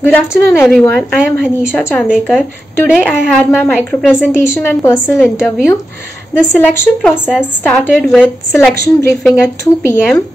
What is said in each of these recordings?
Good afternoon, everyone. I am Hanisha Chandekar. Today I had my micro presentation and personal interview. The selection process started with selection briefing at 2 pm,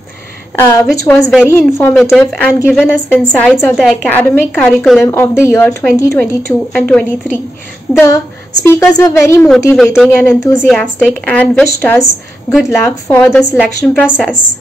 uh, which was very informative and given us insights of the academic curriculum of the year 2022 and 23. The speakers were very motivating and enthusiastic and wished us good luck for the selection process.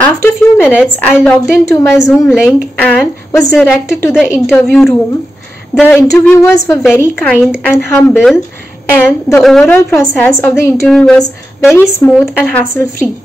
After a few minutes, I logged into my Zoom link and was directed to the interview room. The interviewers were very kind and humble, and the overall process of the interview was very smooth and hassle free.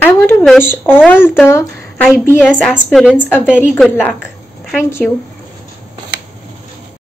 I want to wish all the IBS aspirants a very good luck. Thank you.